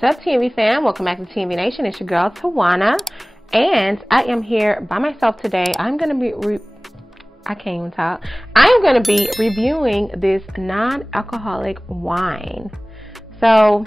What's up, TNV fam? Welcome back to TNV Nation. It's your girl, Taiwana. And I am here by myself today. I'm going to be, I can't even talk. I am going to be reviewing this non alcoholic wine. So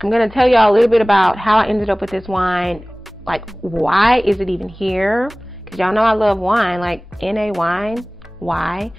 I'm going to tell y'all a little bit about how I ended up with this wine. Like, why is it even here? Because y'all know I love wine, like NA wine. Why?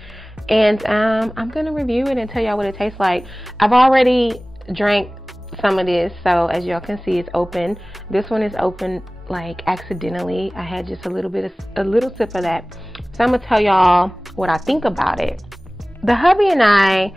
And um, I'm going to review it and tell y'all what it tastes like. I've already drank some of this. So as y'all can see, it's open. This one is open like accidentally. I had just a little bit of a little sip of that. So I'm gonna tell y'all what I think about it. The hubby and I,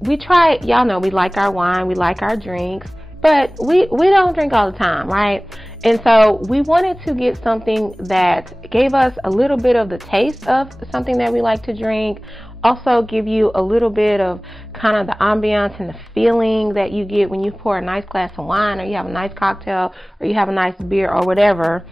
we try. Y'all know we like our wine, we like our drinks, but we we don't drink all the time, right? And so we wanted to get something that gave us a little bit of the taste of something that we like to drink also give you a little bit of kind of the ambiance and the feeling that you get when you pour a nice glass of wine or you have a nice cocktail or you have a nice beer or whatever.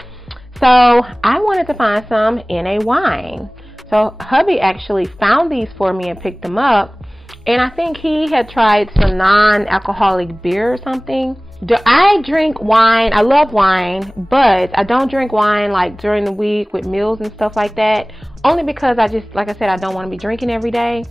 So I wanted to find some in a wine. So hubby actually found these for me and picked them up. And I think he had tried some non-alcoholic beer or something. Do I drink wine? I love wine, but I don't drink wine like during the week with meals and stuff like that. Only because I just, like I said, I don't want to be drinking every day.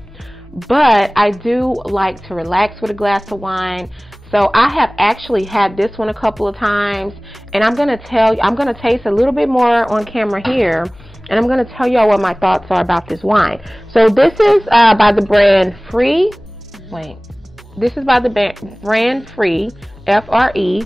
But I do like to relax with a glass of wine. So I have actually had this one a couple of times, and I'm gonna tell you, I'm gonna taste a little bit more on camera here, and I'm gonna tell y'all what my thoughts are about this wine. So this is uh, by the brand Fre. Wait, this is by the brand Fre, F R E.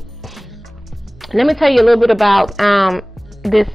Let me tell you a little bit about um, this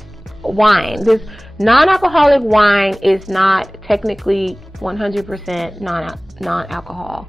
wine. This non-alcoholic wine is not technically 100% non non-alcohol.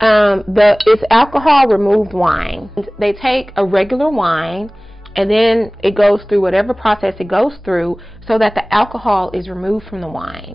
Um, the it's alcohol removed wine. They take a regular wine and then it goes through whatever process it goes through so that the alcohol is removed from the wine.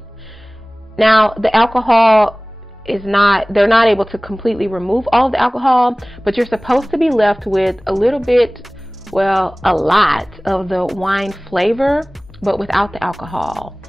Now, the alcohol is not they're not able to completely remove all the alcohol, but you're supposed to be left with a little bit, well, a lot of the wine flavor, but without the alcohol.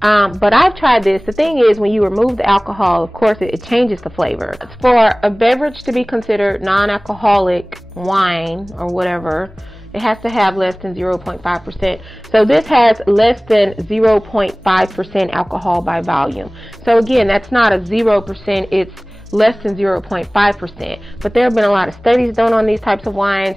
Um, but I've tried this. The thing is, when you remove the alcohol, of course, it, it changes the flavor. For a beverage to be considered non alcoholic wine or whatever, it has to have less than 0.5%. So this has less than 0.5% alcohol by volume. So again, that's not a 0%, it's less than 0.5%. But there have been a lot of studies done on these types of wines.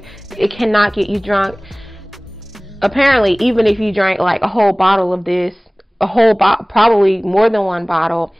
It cannot get you drunk. Apparently, even if you drank like a whole bottle of this, a whole bottle, probably more than one bottle,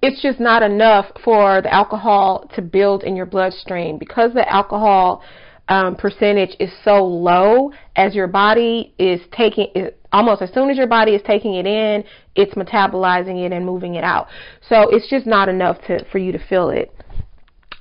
it's just not enough for the alcohol to build in your bloodstream because the alcohol um, percentage is so low as your body is taking it almost as soon as your body is taking it in it's metabolizing it and moving it out so it's just not enough to for you to feel it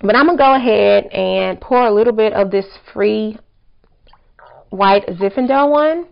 but i'm gonna go ahead and pour a little bit of this Fre white zinfandel one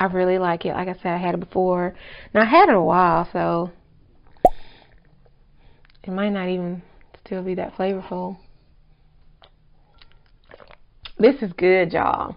I really like it. Like I said, I had it before. Now I had it a while, so it might not even still be that flavorful. This is good, y'all.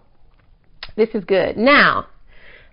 This is good. Now,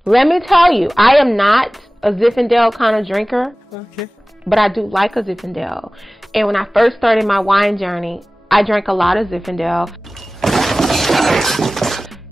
let me tell you, I am not a Zinfandel kind of drinker. Okay. But I do like a Zinfandel. And when I first started my wine journey, I drank a lot of Zinfandel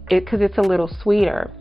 because it, it's a little sweeter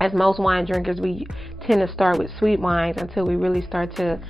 as most wine drinkers, we tend to start with sweet wines until we really start to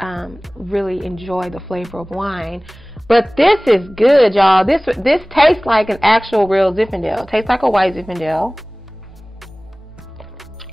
um, really enjoy the flavor of wine. But this is good, y'all. This this tastes like an actual real Zinfandel. It tastes like a white Zinfandel.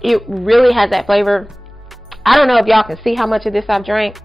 It really has that flavor. I don't know if y'all can see how much of this I've drank.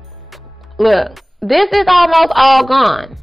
Look, this is almost all gone.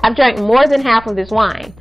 I've drank more than half of this wine.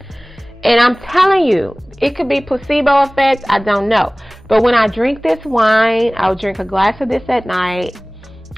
And I'm telling you, it could be placebo effect. I don't know. But when I drink this wine, I'll drink a glass of this at night.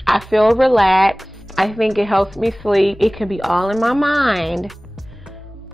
I feel relaxed. I think it helps me sleep. It could be all in my mind.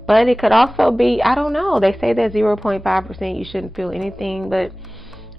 But it could also be, I don't know. They say that 0.5% you shouldn't feel anything, but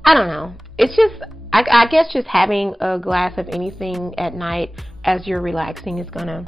I don't know. It's just, I, I guess, just having a glass of anything at night as you're relaxing is going to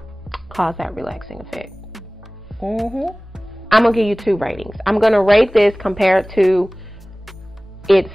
cause that relaxing effect. Mm-hmm. I'm going to give you two ratings. I'm going to rate this compared to its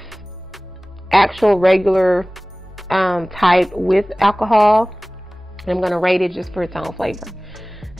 actual regular um, type with alcohol. I'm going to rate it just for its own flavor.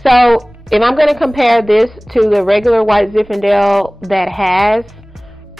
So if I'm going to compare this to the regular white Zinfandel that has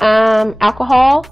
um, alcohol,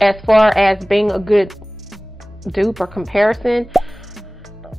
as far as being a good dupe or comparison,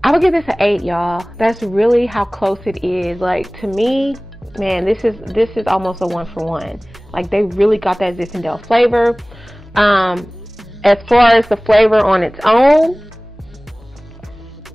I would give this an eight, y'all. That's really how close it is. Like to me, man, this is this is almost a one for one. Like they really got that Zinfandel flavor. Um, as far as the flavor on its own,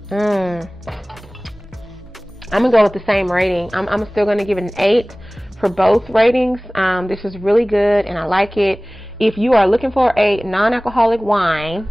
mm, I'm gonna go with the same rating. I'm, I'm still gonna give it an eight for both ratings. Um, this is really good and I like it. If you are looking for a non-alcoholic wine,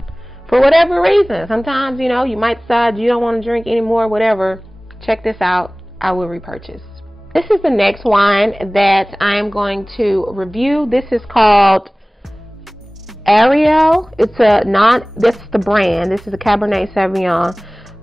for whatever reason, sometimes you know you might decide you don't want to drink anymore, whatever. Check this out. I will repurchase. This is the next wine that I'm going to review. This is called Ariel. It's a non. This is the brand. This is a Cabernet Sauvignon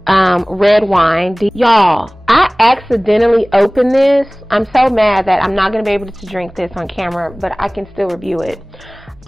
um, red wine. Y'all, I accidentally opened this. I'm so mad that I'm not going to be able to drink this on camera, but I can still review it.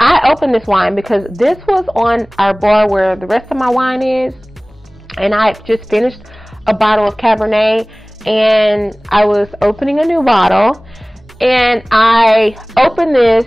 I opened this wine because this was on our bar where the rest of my wine is, and I just finished a bottle of Cabernet, and I was opening a new bottle, and I opened this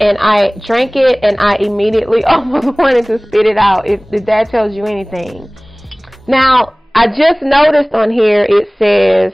and I drank it and I immediately almost wanted to spit it out if, if that tells you anything. Now, I just noticed on here it says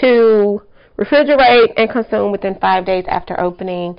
to refrigerate and consume within five days after opening.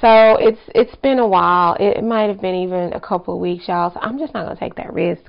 So it's it's been a while. It might have been even a couple of weeks, y'all. So I'm just not gonna take that risk.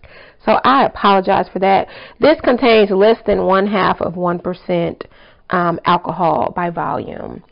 So I apologize for that. This contains less than one half of one percent um, alcohol by volume.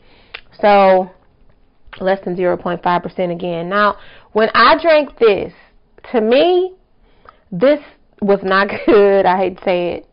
So less than 0.5% again. Now, when I drank this, to me, this was not good. I hate to say it.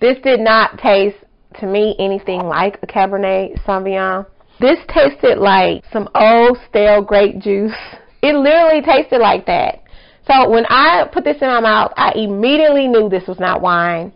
This did not taste to me anything like a Cabernet Sauvignon. This tasted like some old stale grape juice. It literally tasted like that. So when I put this in my mouth, I immediately knew this was not wine.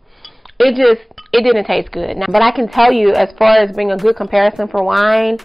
It just, it didn't taste good. Now, but I can tell you, as far as being a good comparison for wine,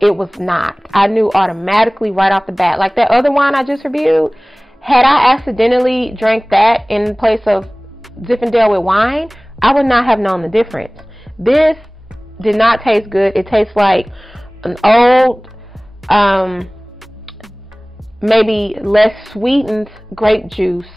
it was not. I knew automatically right off the bat. Like that other wine I just reviewed, had I accidentally drank that in place of Zinfandel with wine, I would not have known the difference. This did not taste good. It tastes like an old, um, maybe less sweetened grape juice,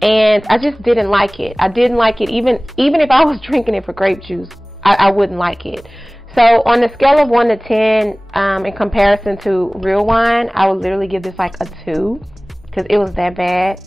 and I just didn't like it. I didn't like it even even if I was drinking it for grape juice, I, I wouldn't like it. So on the scale of one to ten, um, in comparison to real wine, I would literally give this like a two because it was that bad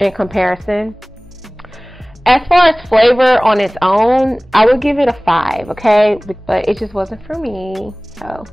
in comparison. As far as flavor on its own, I would give it a five, okay? But it just wasn't for me. So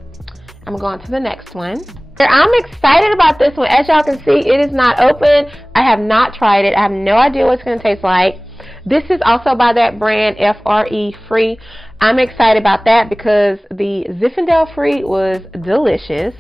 I'm going to the next one. I'm excited about this one. As y'all can see, it is not open. I have not tried it. I have no idea what it's going to taste like. This is also by that brand, FRE Free. I'm excited about that because the Zinfandel Fre was delicious.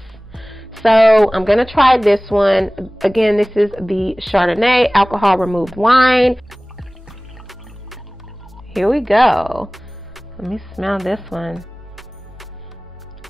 So I'm going to try this one. Again, this is the Chardonnay alcohol removed wine. Here we go. Let me smell this one.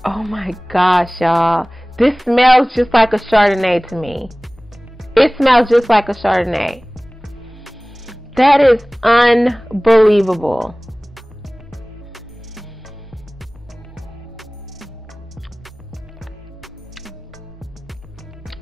Oh my gosh, y'all. This smells just like a Chardonnay to me. It smells just like a Chardonnay. That is unbelievable.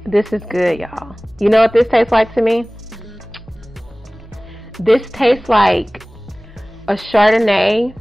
This is good, y'all. You know what this tastes like to me? This tastes like a Chardonnay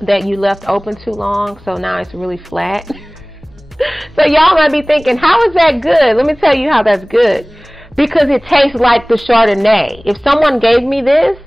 that you left open too long, so now it's really flat. so y'all might be thinking, how is that good? Let me tell you how that's good. Because it tastes like the Chardonnay. If someone gave me this,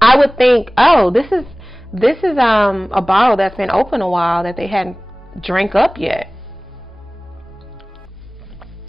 I would think, oh, this is this is um a bottle that's been open a while that they hadn't drank up yet.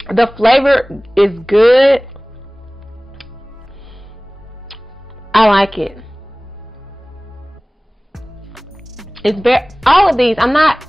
The flavor is good. I like it. It's very all of these. I'm not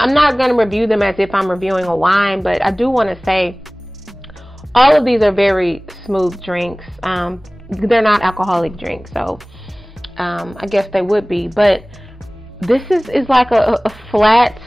I'm not going to review them as if I'm reviewing a wine, but I do want to say all of these are very smooth drinks. Um, they're not alcoholic drinks, so um, I guess they would be. But this is is like a, a flat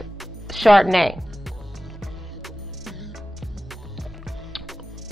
Chardonnay.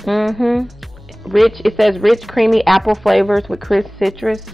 Mm-hmm. Rich. It says rich, creamy apple flavors with crisp citrus.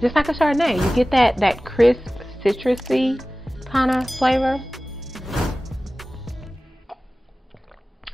just like a Chardonnay. You get that, that crisp, citrusy kind of flavor.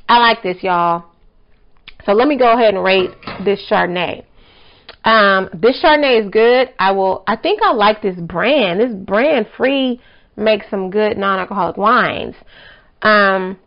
I like this, y'all. So let me go ahead and rate this Chardonnay. Um, this Chardonnay is good. I will. I think I like this brand. This brand Fre makes some good non-alcoholic wines. Um,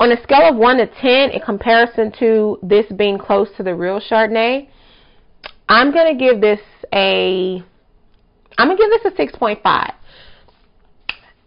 on a scale of one to ten, in comparison to this being close to the real Chardonnay, I'm gonna give this a. I'm gonna give this a six point five.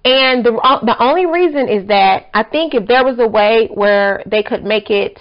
And the uh, the only reason is that I think if there was a way where they could make it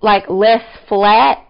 like less flat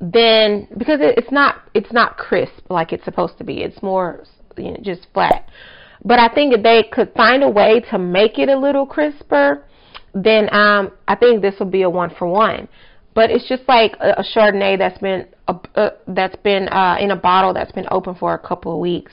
then because it, it's not it's not crisp like it's supposed to be. It's more you know, just flat. But I think if they could find a way to make it a little crisper, then um, I think this will be a one for one. But it's just like a, a Chardonnay that's been a, uh, that's been uh, in a bottle that's been open for a couple of weeks.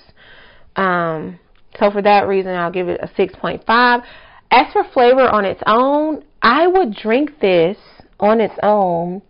Um, so for that reason, I'll give it a 6.5. As for flavor on its own, I would drink this on its own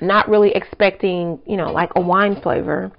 not really expecting, you know, like a wine flavor.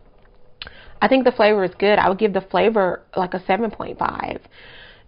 I think the flavor is good. I would give the flavor like a 7.5.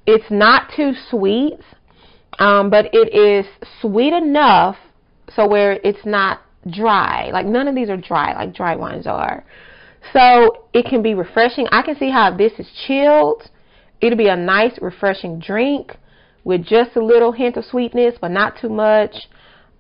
It's not too sweet, um, but it is sweet enough so where it's not dry. Like none of these are dry, like dry wines are. So it can be refreshing. I can see how this is chilled. It'll be a nice, refreshing drink with just a little hint of sweetness, but not too much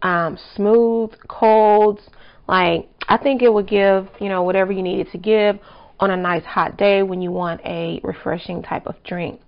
um, smooth colds. Like I think it would give you know whatever you needed to give on a nice hot day when you want a refreshing type of drink.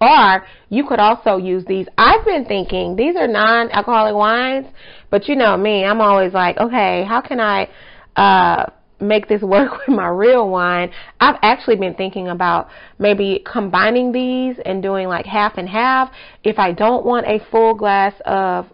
Or you could also use these. I've been thinking these are non-alcoholic wines, but you know me, I'm always like, okay, how can I uh, make this work with my real wine? I've actually been thinking about maybe combining these and doing like half and half. If I don't want a full glass of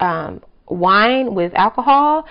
um, wine with alcohol,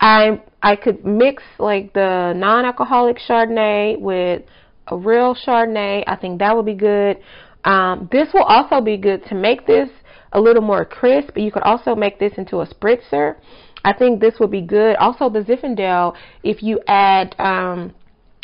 I I could mix like the non-alcoholic Chardonnay with a real Chardonnay. I think that would be good. Um, this will also be good to make this a little more crisp. But you could also make this into a spritzer. I think this would be good. Also, the Zinfandel, if you add, um,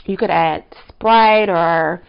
you could add Sprite or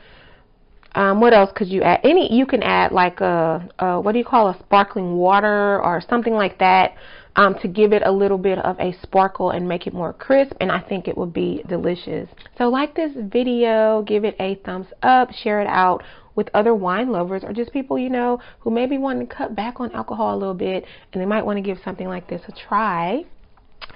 um, what else could you add? Any you can add like a, a what do you call a sparkling water or something like that um, to give it a little bit of a sparkle and make it more crisp. And I think it would be delicious. So like this video, give it a thumbs up, share it out with other wine lovers or just people you know who maybe want to cut back on alcohol a little bit and they might want to give something like this a try.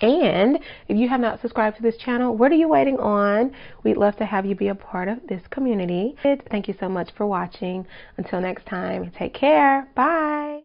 And if you have not subscribed to this channel, what are you waiting on? We'd love to have you be a part of this community. Thank you so much for watching. Until next time, take care. Bye.